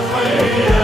Yahweh.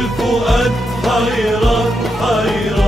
الفؤاد حيران حيران